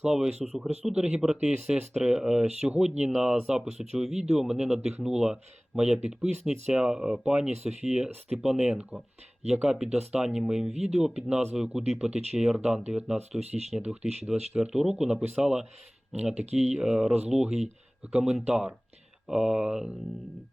Слава Ісусу Христу, дорогі брати і сестри. Е, Сьогодні на запису цього відео мене надихнула моя підписниця е, пані Софія Степаненко, яка під останнім моїм відео під назвою Куди потече Йордан 19 січня 2024 року написала е, такий розлогий коментар.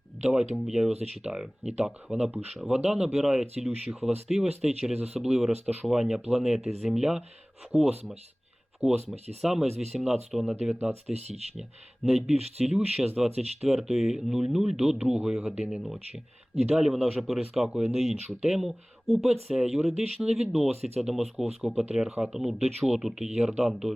Давайте я його зачитаю. І так, вона пише: Вода набирає цілющих властивостей через особливе розташування планети Земля в космос. В космосі саме з 18 на 19 січня, найбільш цілюща з 24.00 до 2 години ночі. І далі вона вже перескакує на іншу тему. УПЦ юридично не відноситься до московського патріархату. Ну до чого тут Йордан до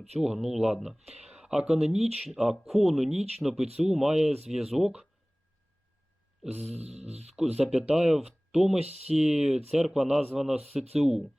цього? Ну ладно. А каноніч, а канонічно ПЦУ має зв'язок з, з запятаю, в Томасі церква названа СЦУ.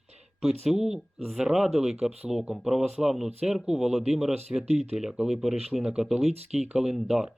ПЦУ зрадили капслоком православну церкву Володимира Святителя, коли перейшли на католицький календар.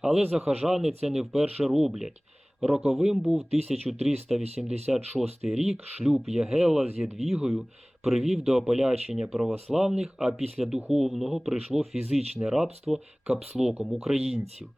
Але захожани це не вперше роблять. Роковим був 1386 рік, шлюб Ягела з Єдвігою привів до ополячення православних, а після духовного прийшло фізичне рабство капслоком українців.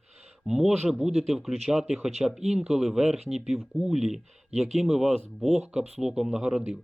Може, будете включати хоча б інколи верхні півкулі, якими вас Бог капслоком нагородив.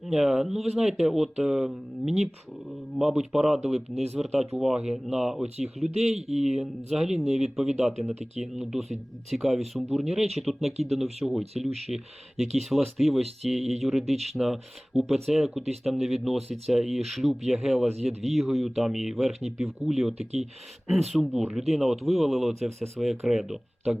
Е, Ну, ви знаєте, от е, мені б, е, мабуть, порадили б не звертати уваги на оцих людей і взагалі не відповідати на такі ну, досить цікаві сумбурні речі. Тут накидано всього, і цілющі якісь властивості, і юридична УПЦ кудись там не відноситься, і шлюб Ягела з Ядвігою, там і верхні півкулі, от такий сумбур. Людина от вивалила це все своє кредо, так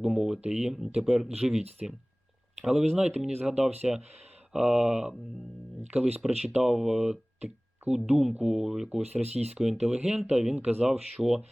би мовити, і тепер живіть з цим. Але ви знаєте, мені згадався колись прочитав е, таку думку якогось російського інтелігента. Він казав, що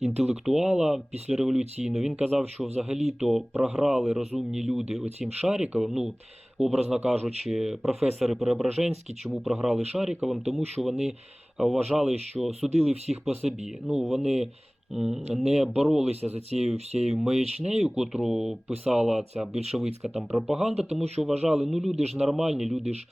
інтелектуала післяреволюційно, він казав, що взагалі-то програли розумні люди оцім Шаріковим. Ну, образно кажучи, професори Преображенські, чому програли Шаріковим? Тому що вони вважали, що судили всіх по собі. Ну, вони не боролися за цією всією маячнею, котру писала ця більшовицька там пропаганда, тому що вважали, ну люди ж нормальні, люди ж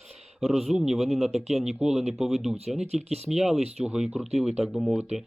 розумні, вони на таке ніколи не поведуться. Вони тільки сміялись цього і крутили, так би мовити,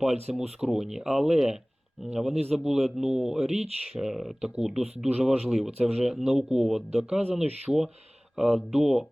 пальцем у скроні. Але вони забули одну річ, е, таку досить дуже важливу. Це вже науково доказано, що до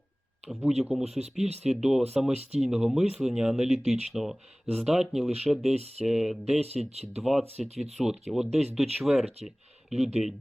в будь-якому суспільстві до самостійного мислення аналітичного здатні лише десь 10-20%. От десь до чверті людей,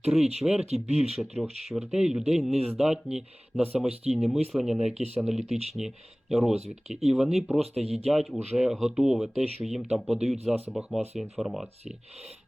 три чверті, більше трьох чвертей людей не здатні на самостійне мислення, на якісь аналітичні розвідки. І вони просто їдять уже готове те, що їм там подають в засобах масової інформації.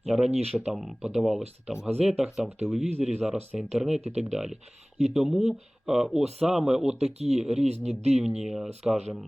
Раніше там подавалося там в газетах, там в телевізорі, зараз це інтернет і так далі. І тому о, саме отакі різні дивні, скажімо,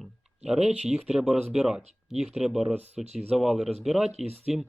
речі, їх треба розбирати. Їх треба роз, оці завали розбирати і з цим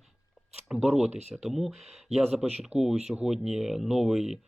боротися. Тому я започатковую сьогодні новий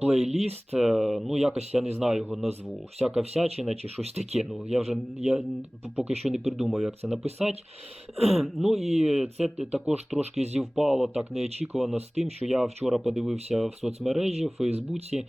плейліст. Е, ну, якось я не знаю його назву. Всяка всячина чи щось таке. Ну, Я вже я поки що не придумав, як це написати. Ну і це також трошки зівпало так неочікувано з тим, що я вчора подивився в соцмережі в Фейсбуці.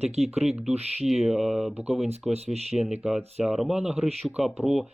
Такий крик душі е, буковинського священника отця Романа Грищука про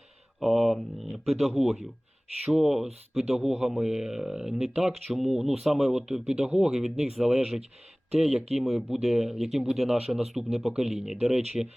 педагогів що з педагогами е, не так, чому ну саме от педагоги від них залежить те, якими буде, яким буде наше наступне покоління. До речі, е,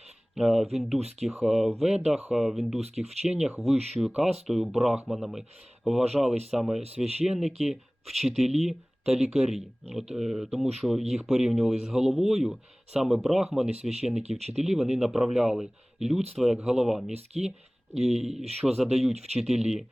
в індуських е, ведах, в індуських вченнях вищою кастою, брахманами вважались саме священники, вчителі. Та лікарі, От, е, тому що їх порівнювали з головою, саме брахмани, священники, вчителі, вони направляли людство як голова мізки, і що задають вчителі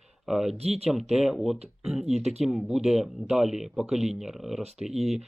дітям, те от і таким буде далі покоління рости. І е,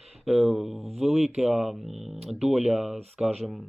велика доля, скажімо,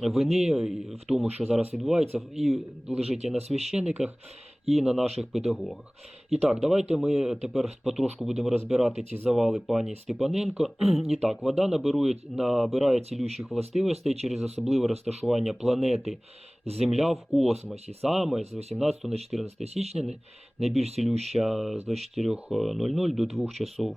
вини в тому, що зараз відбувається, і лежить і на священниках, і на наших педагогах. І так, давайте ми тепер потрошку будемо розбирати ці завали пані Степаненко. І так, вода набирує, набирає цілющих властивостей через особливе розташування планети Земля в космосі. Саме з 18 на 14 січня найбільш цілюща з 24.00 до 2 часов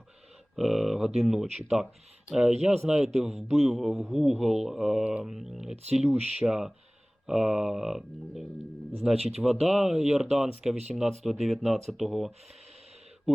е, годин ночі. Так, е, Я, знаєте, вбив в Google е, цілюща значить, вода Йорданська 18-19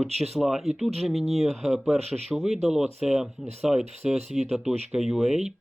числа. І тут же мені е, перше, що видало, це сайт всеосвіта.ua.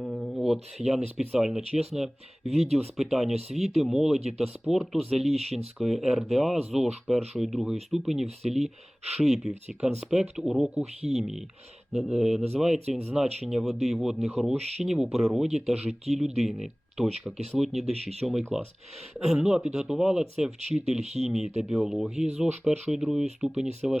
От, я не спеціально чесно. Відділ з питань освіти, молоді та спорту Заліщенської РДА ЗОЖ першої другої ступені в селі Шипівці. Конспект уроку хімії. Е, Називається він значення води і водних розчинів у природі та житті людини. Точка, кислотні дощі, сьомий клас. Ну, а підготувала це вчитель хімії та біології ЗОЖ першої другої ступені села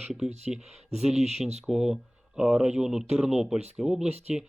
Шипівці Заліщинського а, району Тернопільської області,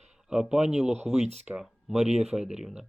пані Лохвицька Марія Федорівна.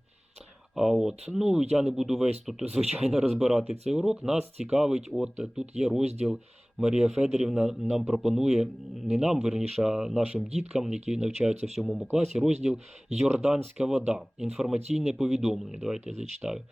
А от, ну, я не буду весь тут, звичайно, розбирати цей урок. Нас цікавить, от тут є розділ. Марія Федорівна нам пропонує, не нам, верніше, а нашим діткам, які навчаються в сьомому класі, розділ Йорданська вода. Інформаційне повідомлення. Давайте я зачитаю.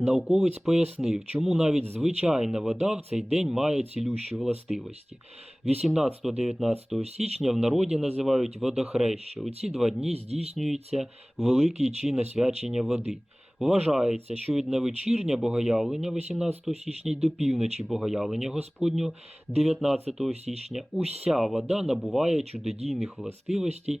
Науковець пояснив, чому навіть звичайна вода в цей день має цілющі властивості. 18-19 січня в народі називають водохреща. У ці два дні здійснюється великий чин освячення води. Вважається, що від навечірня богоявлення 18 січня й до півночі богоявлення Господнього 19 січня уся вода набуває чудодійних властивостей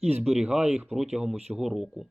і зберігає їх протягом усього року.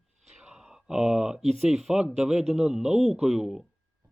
А, і цей факт доведено наукою,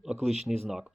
окличний знак.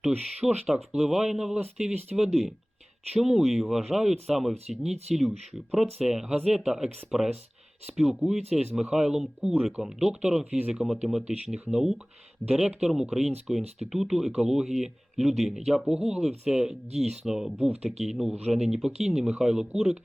То що ж так впливає на властивість води? Чому її вважають саме в ці дні цілющою? Про це газета Експрес спілкується із Михайлом Куриком, доктором фізико-математичних наук, директором Українського інституту екології людини. Я погуглив, це дійсно був такий, ну вже нині покійний Михайло Курик,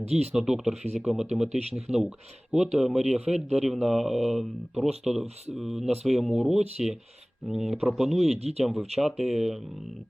дійсно доктор фізико-математичних наук. От е, Марія Федорівна е, просто на своєму уроці пропонує дітям вивчати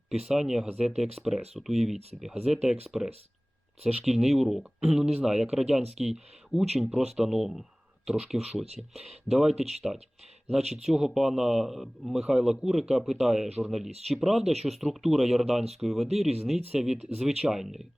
писання газети Експрес. От уявіть собі, газета Експрес. Це шкільний урок. Ну, не знаю, як радянський учень, просто ну, трошки в шоці. Давайте читати. Значить, цього пана Михайла Курика питає журналіст, чи правда, що структура йорданської води різниця від звичайної?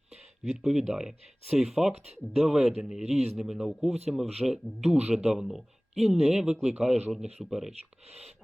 Відповідає, цей факт доведений різними науковцями вже дуже давно і не викликає жодних суперечок.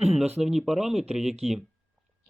Основні параметри, які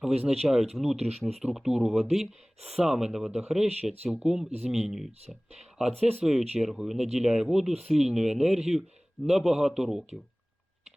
визначають внутрішню структуру води, саме на водохреща цілком змінюються. А це, своєю чергою, наділяє воду сильною енергією на багато років.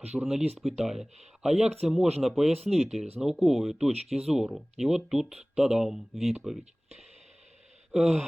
Журналіст питає, а як це можна пояснити з наукової точки зору? І от тут тадам відповідь. Ех,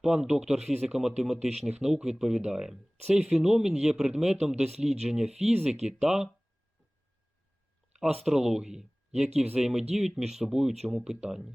Пан доктор фізико-математичних наук відповідає: цей феномен є предметом дослідження фізики та астрології, які взаємодіють між собою у цьому питанні.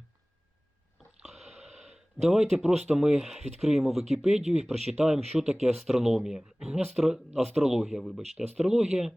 Давайте просто ми відкриємо Вікіпедію і прочитаємо, що таке астрономія. Астро... Астрологія, вибачте, астрологія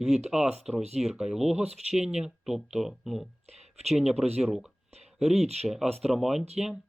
від астро, зірка і логос вчення, тобто ну, вчення про зірок. Рідше астромантія,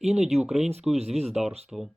іноді українською звіздарство.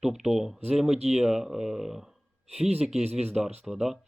Тобто взаємодія е, фізики і звіздарства. Да?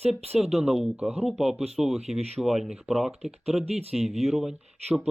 Це псевдонаука, група описових і віщувальних практик, традицій і вірувань, що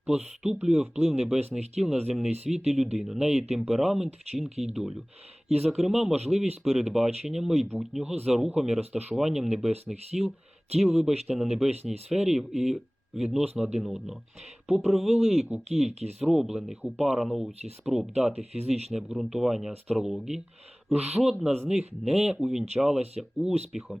поступлює вплив небесних тіл на земний світ і людину, на її темперамент, вчинки і долю. І, зокрема, можливість передбачення майбутнього за рухом і розташуванням небесних сіл, тіл, вибачте, на небесній сфері і відносно один одного. Попри велику кількість зроблених у паранауці спроб дати фізичне обґрунтування астрології, жодна з них не увінчалася успіхом,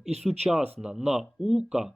і сучасна наука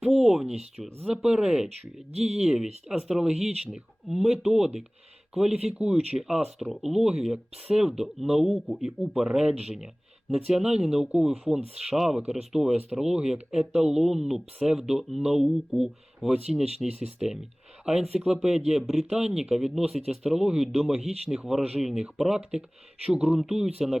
повністю заперечує дієвість астрологічних методик, кваліфікуючи астрологію як псевдонауку і упередження. Національний науковий фонд США використовує астрологію як еталонну псевдонауку в оціночній системі. А енциклопедія Британніка відносить астрологію до магічних ворожильних практик, що ґрунтуються на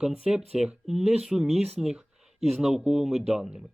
концепціях несумісних із науковими даними.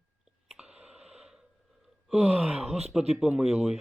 Ой, Господи помилуй.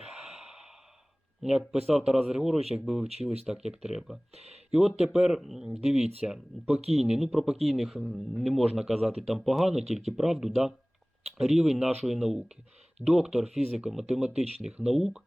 Як писав Тарас Григорович, якби ви вчились так, як треба. І от тепер дивіться, покійний, ну про покійних не можна казати там погано, тільки правду, да? рівень нашої науки. Доктор фізико-математичних наук.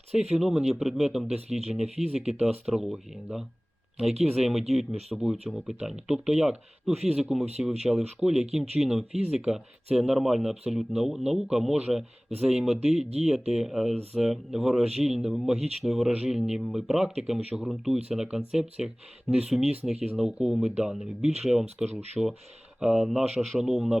Цей феномен є предметом дослідження фізики та астрології. Да? які взаємодіють між собою в цьому питанні. Тобто, як ну, фізику ми всі вивчали в школі, яким чином фізика, це нормальна абсолютно наука, може взаємодіяти е, з ворожільними, магічною ворожильними практиками, що ґрунтуються на концепціях, несумісних із науковими даними. Більше я вам скажу, що е, наша шановна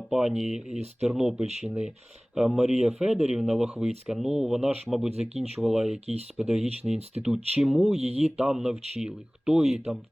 пані із Тернопільщини Марія Федорівна Лохвицька, ну вона ж, мабуть, закінчувала якийсь педагогічний інститут. Чому її там навчили? Хто її там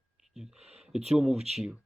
цьому вчив?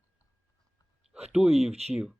Хто її вчив?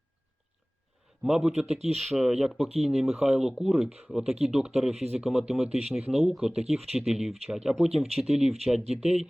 Мабуть, отакі ж, е, як покійний Михайло Курик, отакі доктори фізико-математичних наук, отаких вчителів вчать, а потім вчителі вчать дітей.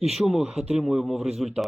І що ми отримуємо в результаті?